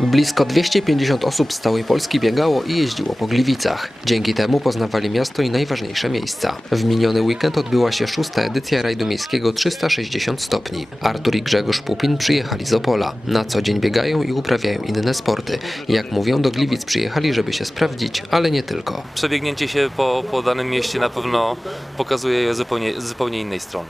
Blisko 250 osób z całej Polski biegało i jeździło po Gliwicach. Dzięki temu poznawali miasto i najważniejsze miejsca. W miniony weekend odbyła się szósta edycja rajdu miejskiego 360 stopni. Artur i Grzegorz Pupin przyjechali z Opola. Na co dzień biegają i uprawiają inne sporty. Jak mówią, do Gliwic przyjechali, żeby się sprawdzić, ale nie tylko. Przebiegnięcie się po, po danym mieście na pewno pokazuje je zupełnie, zupełnie innej strony.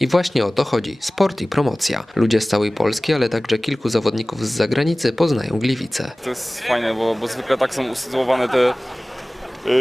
I właśnie o to chodzi. Sport i promocja. Ludzie z całej Polski, ale także kilku zawodników z zagranicy poznają Gliwice. To jest fajne, bo, bo zwykle tak są usytuowane te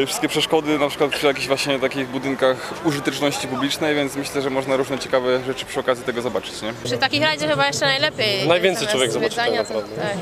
wszystkie przeszkody, na przykład przy jakichś właśnie takich budynkach użyteczności publicznej, więc myślę, że można różne ciekawe rzeczy przy okazji tego zobaczyć, nie? Przy takich rajdzie chyba jeszcze najlepiej. Najwięcej człowiek zobaczy tak naprawdę. tak.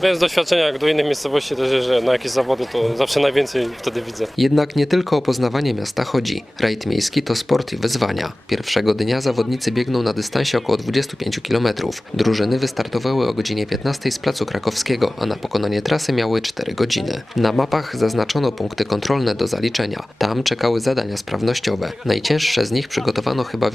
Bez doświadczenia, jak do innych miejscowości też, że na jakieś zawody to zawsze najwięcej wtedy widzę. Jednak nie tylko o poznawanie miasta chodzi. Rajd miejski to sport i wyzwania. Pierwszego dnia zawodnicy biegną na dystansie około 25 km. Drużyny wystartowały o godzinie 15 z placu krakowskiego, a na pokonanie trasy miały 4 godziny. Na mapach zaznaczono punkty kontrolne do zaliczenia. Tam czekały zadania sprawnościowe. Najcięższe z nich przygotowano chyba w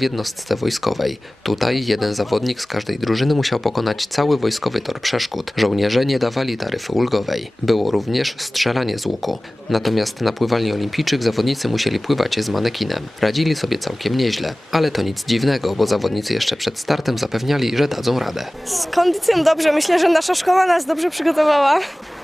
jednostce wojskowej. Tutaj jeden zawodnik z każdej drużyny musiał pokonać cały wojskowy tor przeszkód. Żołnierze nie dawali taryfy ulgowej. Było również strzelanie z łuku. Natomiast na pływalni olimpijczyk zawodnicy musieli pływać z manekinem. Radzili sobie całkiem nieźle, ale to nic dziwnego, bo zawodnicy jeszcze przed startem zapewniali, że dadzą radę. Z kondycją dobrze, myślę, że nasza szkoła nas dobrze przygotowała.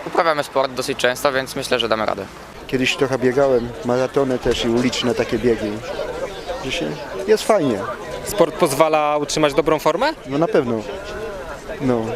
Uprawiamy sport dosyć często, więc myślę, że damy radę. Kiedyś trochę biegałem, maratony też i uliczne takie biegi. Jest fajnie, Sport pozwala utrzymać dobrą formę? no na pewno. No,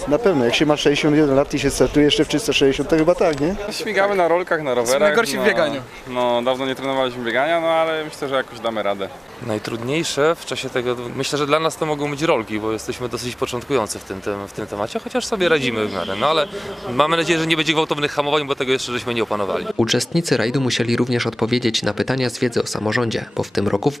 na pewno. Jak się ma 61 lat i się startuje jeszcze w 360, to chyba tak, nie? Śmigamy na rolkach, na rowerach. najgorsi w no, bieganiu. No, dawno nie trenowaliśmy biegania, no ale myślę, że jakoś damy radę. Najtrudniejsze w czasie tego, myślę, że dla nas to mogą być rolki, bo jesteśmy dosyć początkujący w tym, tym, w tym temacie, chociaż sobie radzimy w miarę. No ale mamy nadzieję, że nie będzie gwałtownych hamowań, bo tego jeszcze żeśmy nie opanowali. Uczestnicy rajdu musieli również odpowiedzieć na pytania z wiedzy o samorządzie, bo w tym roku w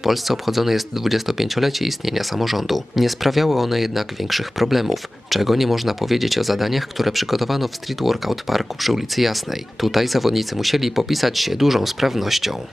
Polsce obchodzone jest 25-lecie istnienia samorządu. Nie sprawiały one jednak większych problemów, czego nie można powiedzieć o zadaniach, które przygotowano w Street Workout Parku przy ulicy Jasnej. Tutaj zawodnicy musieli popisać się dużą sprawnością.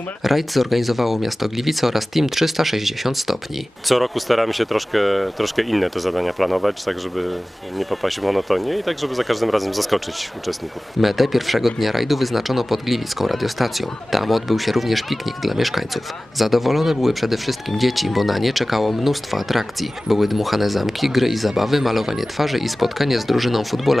Rajd zorganizowało miasto Gliwice oraz Team 360 stopni. Co roku staramy się troszkę, troszkę inne te zadania planować, tak żeby nie popaść w monotonię i tak żeby za każdym razem zaskoczyć uczestników. Metę pierwszego dnia rajdu wyznaczono pod Gliwicką radiostacją. Tam odbył się również piknik dla mieszkańców. Zadowolone były przede wszystkim dzieci, bo na nie czekało mnóstwo atrakcji. Były dmuchane zamki, gry i zabawy, malowanie twarzy i spotkanie z drużyną futbolu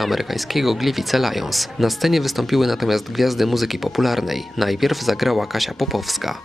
amerykańskiego Gliwice Lions. Na scenie wystąpiły natomiast gwiazdy muzyki popularnej. Najpierw zagrała Kasia Popowska.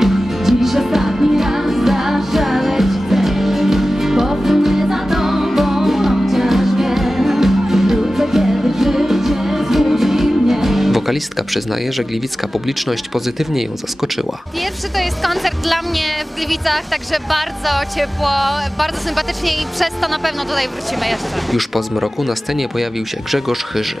Wokalistka przyznaje, że gliwicka publiczność pozytywnie ją zaskoczyła. Pierwszy to jest koncert dla mnie w Gliwicach, także bardzo ciepło, bardzo sympatycznie i przez to na pewno tutaj wrócimy jeszcze. Już po zmroku na scenie pojawił się Grzegorz Chyży.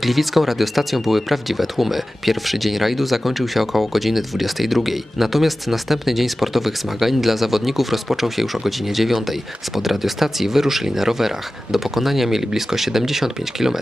Gliwicką radiostacją były prawdziwe tłumy. Pierwszy dzień rajdu zakończył się około godziny 22. Natomiast następny dzień sportowych zmagań dla zawodników rozpoczął się już o godzinie 9. Spod radiostacji wyruszyli na rowerach. Do pokonania mieli blisko 75 km.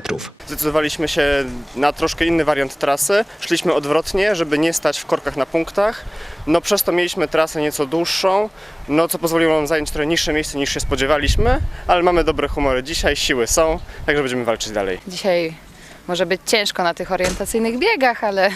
Zdecydowaliśmy się na troszkę inny wariant trasy. Szliśmy odwrotnie, żeby nie stać w korkach na punktach. No przez to mieliśmy trasę nieco dłuższą, no co pozwoliło nam zająć trochę niższe miejsce niż się spodziewaliśmy, ale mamy dobre humory dzisiaj, siły są, także będziemy walczyć dalej. Dzisiaj może być ciężko na tych orientacyjnych biegach, ale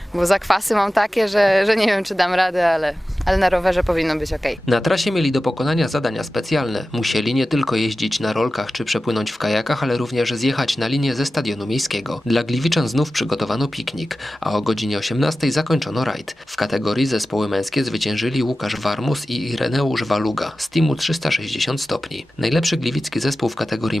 bo zakwasy mam takie, że, że nie wiem, czy dam radę, ale, ale na rowerze powinno być ok. Na trasie mieli do pokonania zadania specjalne. Musieli nie tylko jeździć na rolkach czy przepłynąć w kajakach, ale również zjechać na linię ze stadionu miejskiego. Dla Gliwiczan znów przygotowano piknik, a o godzinie 18 zakończono rajd. W kategorii zespoły męskie zwyciężyli Łukasz Warmus i Ireneusz Waluga z teamu 360 stopni. Najlepszy gliwicki zespół w kategorii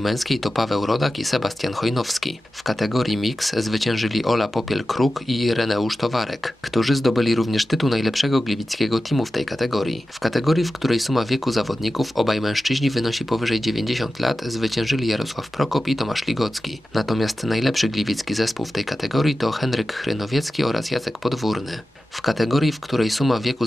męskiej to Paweł Rodak i Sebastian Chojnowski. W kategorii mix zwyciężyli Ola Popiel-Kruk i Ireneusz Towarek, którzy zdobyli również tytuł najlepszego gliwickiego teamu w tej kategorii. W kategorii, w której suma wieku zawodników obaj mężczyźni wynosi powyżej 90 lat, zwyciężyli Jarosław Prokop i Tomasz Ligocki. Natomiast najlepszy gliwicki zespół w tej kategorii to Henryk Chrynowiecki oraz Jacek Podwórny. W kategorii, w której suma wieku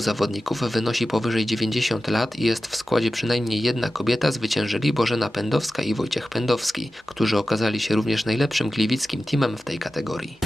zawodników wynosi powyżej 90 lat i jest w składzie przynajmniej jedna kobieta, zwyciężyli Bożena Pędowska i Wojciech Pędowski, którzy okazali się również najlepszym gliwickim teamem w tej kategorii.